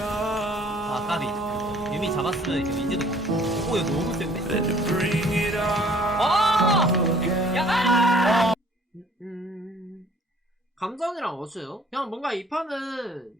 아 까비 유미 잡았으면 이제 윈디도 오 이거 너무 센데? 아! 감전이랑 어수요? 그냥 뭔가 이 판은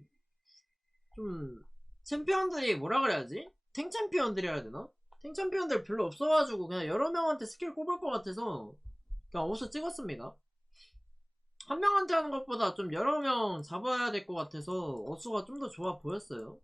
좀 챔피언들이 뭐라 그래야지? 탱 챔피언들이라 해야 되나? 탱 챔피언들 별로 없어가지고 그냥 여러 명한테 스킬 꼽을 것 같아서 그냥 어수 찍었습니다. 한 명한테 하는 것보다 좀 여러 명 잡아야 될 것 같아서 어수가 좀 더 좋아 보였어요.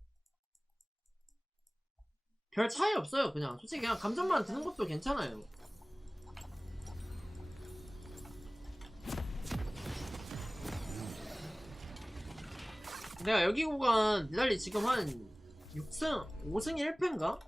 별 차이 없어요 그냥 솔직히 그냥 감전만 드는 것도 괜찮아요. 내가 여기 구간 니달리 지금 한 6승, 5승 1패인가?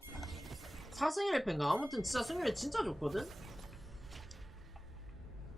4승 1패인가? 아무튼 진짜 승률이 진짜 좋거든?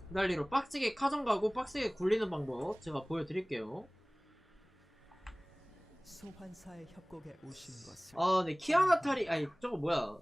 니달리로 빡세게 카정 가고 빡세게 굴리는 방법 제가 보여드릴게요. 소환사의 협곡에 오신 것을 아, 네, 키아나타리, 아니, 저거 뭐야.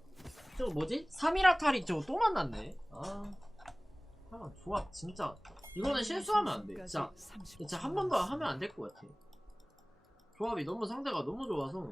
저거 뭐지? 3이라타리 저거 또 만났네. 아, 아, 조합, 진짜. 이거는 실수하면 안 돼. 진짜, 진짜 한 번 더 하면 안 될 것 같아. 조합이 너무 상대가 너무 좋아서.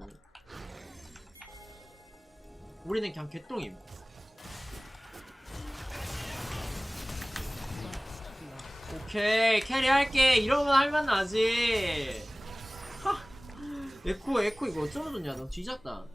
우리는 그냥 개똥임. 오케이, 캐리할게. 이러면 할만 나지. 하! 에코, 에코, 이거 어쩌면 좋냐. 너 뒤졌다.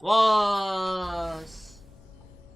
와. 씨.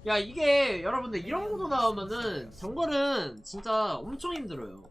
야, 이게, 여러분들, 이런 구도 나오면은, 정글은 진짜 엄청 힘들어요.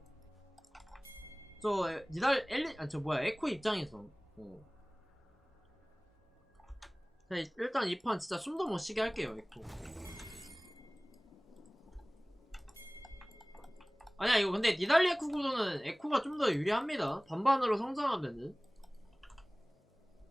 저, 에- 니달, 엘리, 아, 저 뭐야, 에코 입장에서. 어. 자, 이- 일단 이 판 진짜 숨도 못 쉬게 할게요, 에코. 아니야, 이거 근데 니달리 에코 구도는 에코가 좀 더 유리합니다. 반반으로 성장하면은.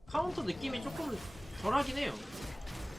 카운터 느낌이 조금 덜하긴 해요.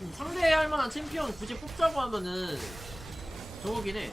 음, 상대할 만한 챔피언 굳이 뽑자고 하면은 저거긴 해.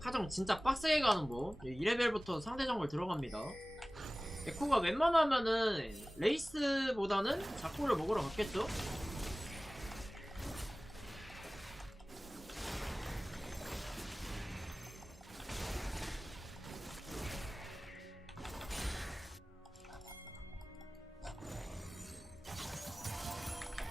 카정 진짜 빡세게 가는 법. 2레벨부터 상대 정글 들어갑니다. 에코가 웬만하면은 레이스보다는 자코를 먹으러 갔겠죠?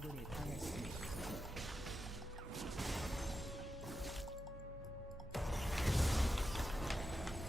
아군이 당했습니다.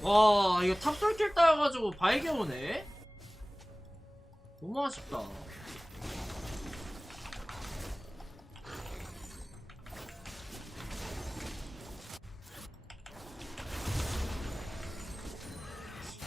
와 이거 탑솔킬 따가지고 발개 오네? 너무 아쉽다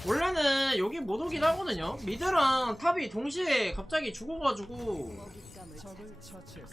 원래는 여기 못 오긴 하거든요 미드랑 탑이 동시에 갑자기 죽어가지고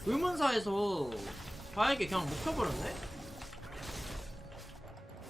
의문사에서 바에게 그냥 못 켜버렸네?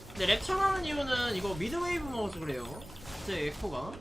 근데 랩처 하는 이유는 이거 미드웨이브 먹어서 그래요. 제 에코가.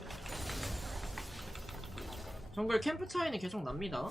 정글 캠프 차이는 계속 납니다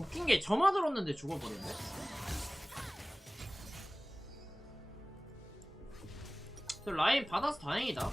웃긴 게 점화 들었는데 죽어버렸네. 저 라인 받아서 다행이다.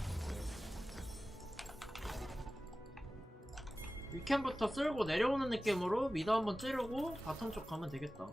위켄부터 쓸고 내려오는 느낌으로 미드 한번 찌르고 바텀 쪽 가면 되겠다.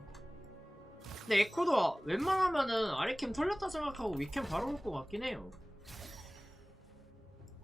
근데 에코도 웬만하면은 아래캠 털렸다 생각하고 위켄 바로 올 것 같긴 해요.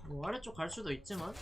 뭐 아래쪽 갈 수도 있지만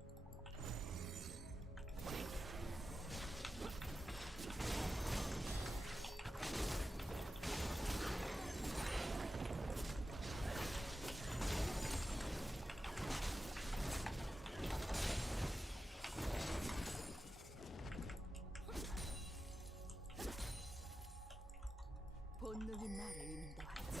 본능이 나를 인도하지.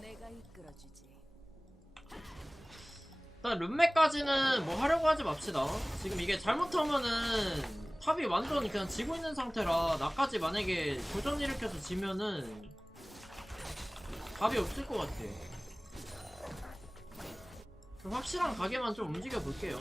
내가 이끌어주지. 일단 룸메까지는 뭐 하려고 하지 맙시다. 지금 이게 잘못하면은 탑이 완전 그냥 지고 있는 상태라 나까지 만약에 교전 일으켜서 지면은 답이 없을 것 같아. 좀 확실한 가게만 좀 움직여 볼게요.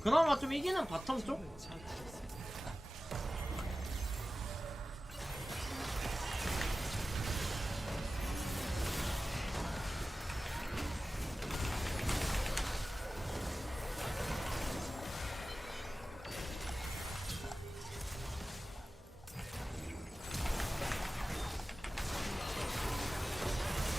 그나마 좀 이기는 바텀 쪽?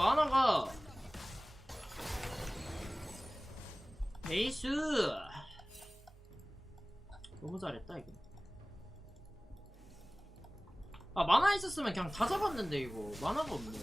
만화가 에이스. 너무 잘했다 이거. 아 만화 있었으면 그냥 다 잡았는데 이거. 만화가 없네.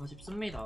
아쉽습니다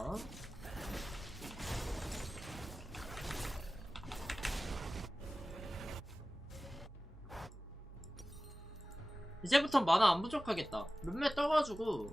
이제부터 만화 안 부족하겠다. 룸메 떠가지고.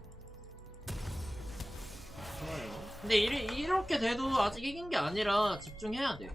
좋아요. 근데 이, 이렇게 돼도 아직 이긴 게 아니라 집중해야 돼.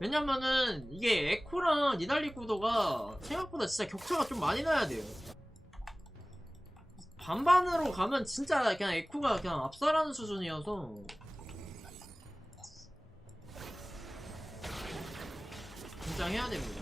왜냐면은 이게 에코랑 니달리 구도가 생각보다 진짜 격차가 좀 많이 나야 돼요. 반반으로 가면 진짜 그냥 에코가 그냥 압살하는 수준이어서 긴장해야 됩니다.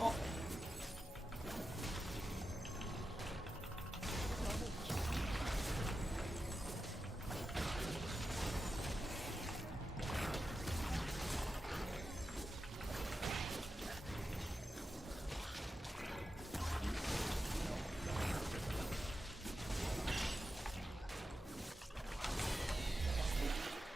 어?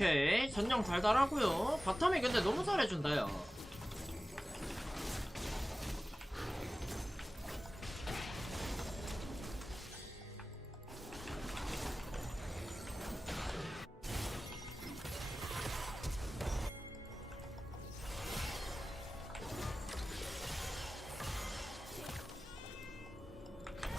오케이. 전령 달달하고요. 바텀이 근데 너무 잘해준다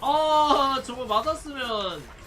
야아 저거 맞았으면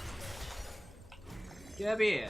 깨비.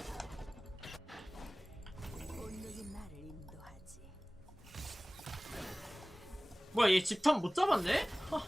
뭐야 얘 집탐 못 잡았네? 하.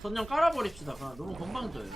전령 깔아버립시다 가 너무 건방져요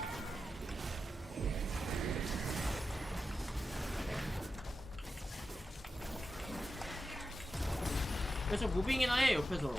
그래서 무빙이나 해 옆에서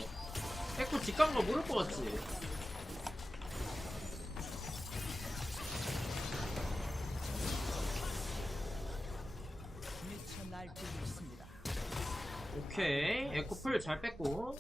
에코 직간 거 모를 것 같지 오케이. 에코풀 잘 뺐고.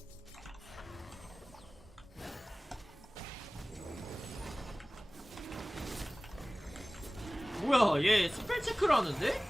뭐야 얘 스펠 체크를 하는데?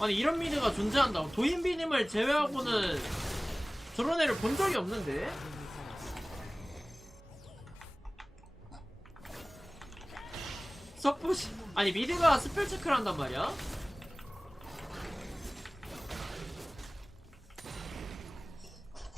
아니 이런 미드가 존재한다고 도인비님을 제외하고는 저런 애를 본 적이 없는데? 서포시 아니 미드가 스펠 체크를 한단 말이야?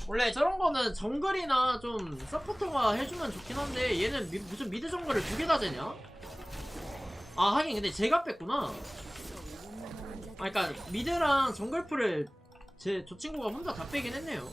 원래 저런 거는 정글이나 좀 서포터가 해주면 좋긴 한데 얘는 미- 무슨 미드 정글을 두 개다 되냐? 아 하긴 근데 제가 뺐구나 아 그니까 미드랑 정글풀을 제 저 친구가 혼자 다 빼긴 했네요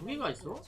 3이라 왜 저기가 있어?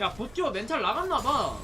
야 보티오 멘탈 나갔나봐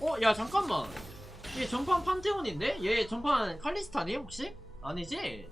어? 야 잠깐만 얘 전판 판테온인데? 얘 전판 칼리스타니 혹시? 아니지?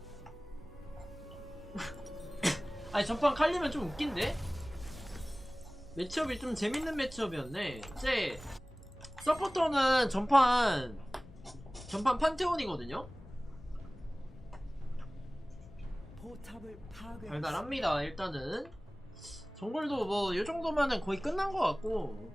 아니 전판 칼리면 좀 웃긴데? 매치업이 좀 재밌는 매치업이었네 이제 서포터는 전판 전판 판테온이거든요? 달달합니다 일단은 정글도 뭐 요정도면은 거의 끝난 것 같고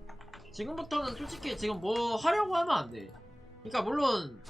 지금부터는 솔직히 지금 뭐 하려고 하면 안돼 그러니까 물론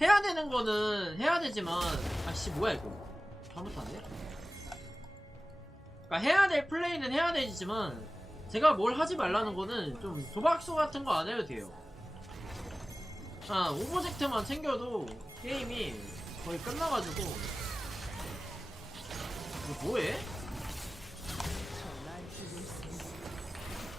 해야 되는 거는 해야 되지만 아씨 뭐야 이거. 잘못하네. 그러니까 해야 될 플레이는 해야 되지만 제가 뭘 하지 말라는 거는 좀 도박수 같은 거 안 해도 돼요. 아 오브젝트만 챙겨도 게임이 거의 끝나가지고. 이거 뭐해?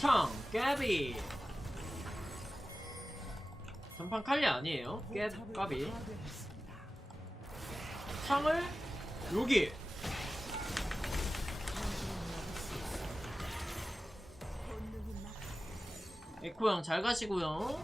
창, 깨비. 전판 칼리 아니에요. 깨, 까비. 창을 여기. 에코 형 잘 가시고요.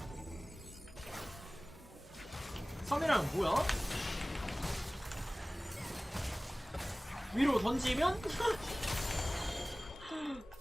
3이랑 뭐야? 위로 던지면?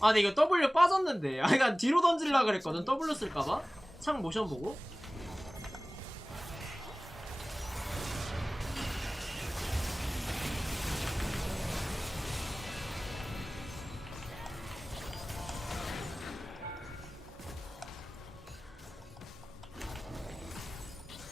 아, 근데 이거 W 빠졌는데. 아, 이건 뒤로 던질라 그랬거든. W 쓸까봐. 창 모션 보고.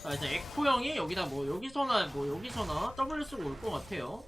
자, 이제 에코 형이 여기다 뭐, 여기서나, 뭐, 여기서나 W 쓰고 올 것 같아요.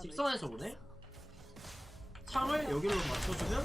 직선에서 오네? 창을 여기로 맞춰주면.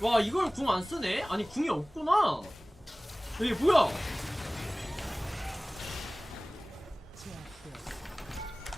와 이걸 궁 안 쓰네? 아니 궁이 없구나 이게 뭐야.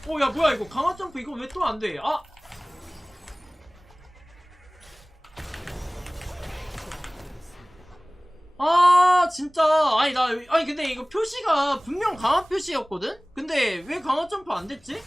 어 야 뭐야 이거 강화 점프 이거 왜 또 안 돼? 아 진짜 아니 나 아니 근데 이거 표시가 분명 강화 표시였거든? 근데 왜 강화 점프 안 됐지?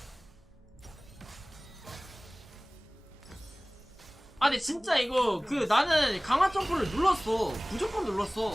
아니 진짜 이거 그 나는 강화 점프를 눌렀어 무조건 눌렀어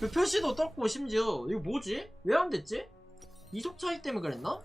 그 표시도 떴고 심지어 이거 뭐지? 왜 안 됐지? 이속 차이 때문에 그랬나?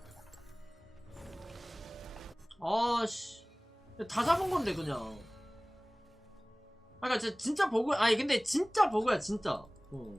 아씨 다 잡은 건데 그냥 아까 진짜, 진짜 버그 아니 근데 진짜 버그야 진짜 어.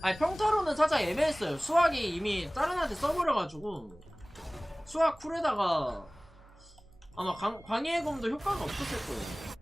아니 평타로는 살짝 애매했어요. 수학이 이미 다른 애한테 써버려가지고. 수학 쿨에다가 아마 광, 광해의 검도 효과가 없었을 거예요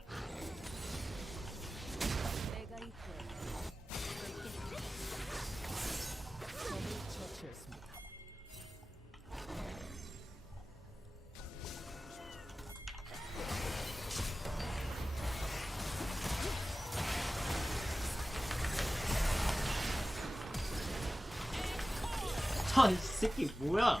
아, 이 새끼 뭐야?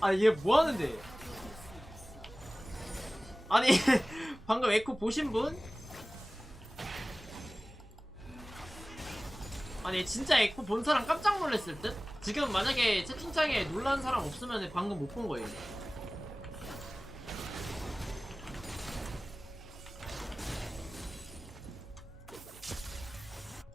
아, 얘 뭐 하는데? 아니, 방금 에코 보신 분? 아니, 진짜 에코 본 사람 깜짝 놀랐을 듯? 지금 만약에 채팅창에 놀란 사람 없으면 방금 못 본 거예요.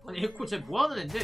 아니, 에코 쟤 뭐 하는 앤데?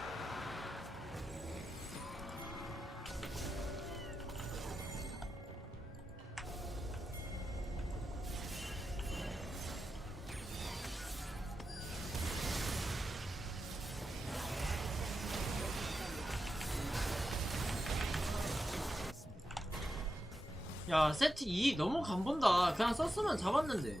야 세트 2 너무 간본다 그냥 썼으면 잡았는데.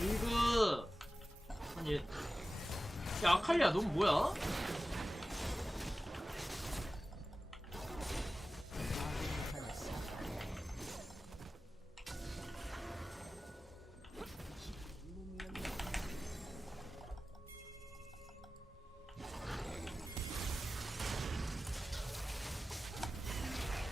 이그 아니 야 아칼리야 넌 뭐야?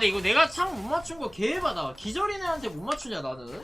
근데 이거 내가 창 못 맞춘 거 개해바다. 기절인 애한테 못 맞추냐 나는?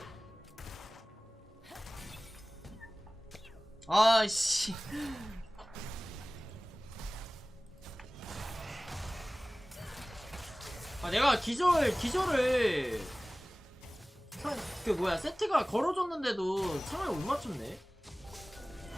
아씨. 아 내가 기절 기절을 창, 그 뭐야 세트가 걸어줬는데도 창을 못 맞췄네?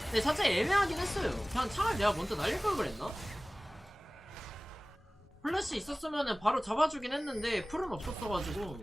근데 살짝 애매하긴 했어요. 그냥 창을 내가 먼저 날릴 걸 그랬나? 플래시 있었으면 바로 잡아주긴 했는데 풀은 없었어가지고.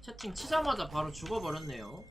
채팅 치자마자 바로 죽어버렸네요.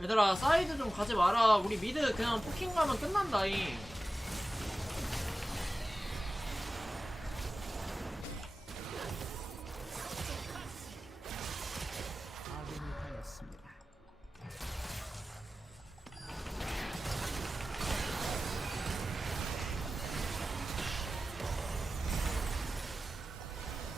얘들아 사이드 좀 가지 마라 우리 미드 그냥 포킹 가면 끝난다잉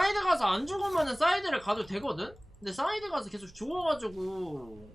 사이드 가서 안 죽으면은 사이드를 가도 되거든? 근데 사이드 가서 계속 죽어가지고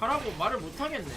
가라고 말을 못하겠네.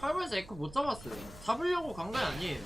칼부에서 에코 못 잡았어요. 잡으려고 간게 아니에요.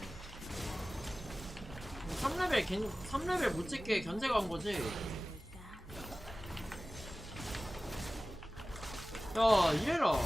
3레벨 겐, 3레벨 못 찍게 견제 간 거지 야 이래라.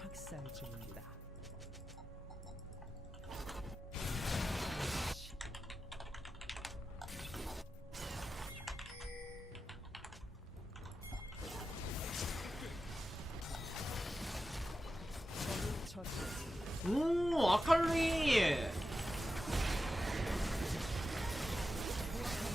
학살 중입니다. 오 아칼리.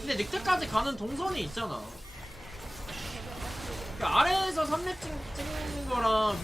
근데 늑대까지 가는 동선이 있잖아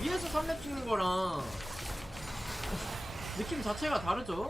위에서 3렙 찍는 거랑 느낌 자체가 다르죠?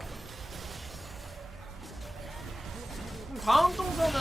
그럼 다음 동선은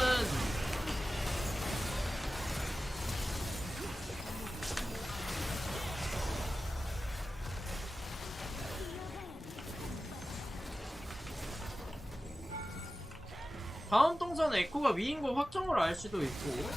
다음 동선은 에코가 위인 거 확정으로 알 수도 있고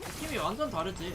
느낌이 완전 다르지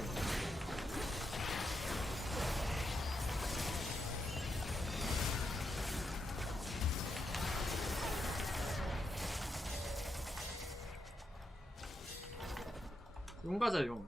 용 가자 용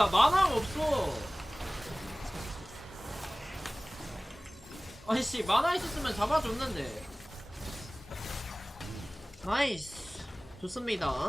나 만화가 없어. 아이씨 만화 있었으면 잡아줬는데. 나이스. 좋습니다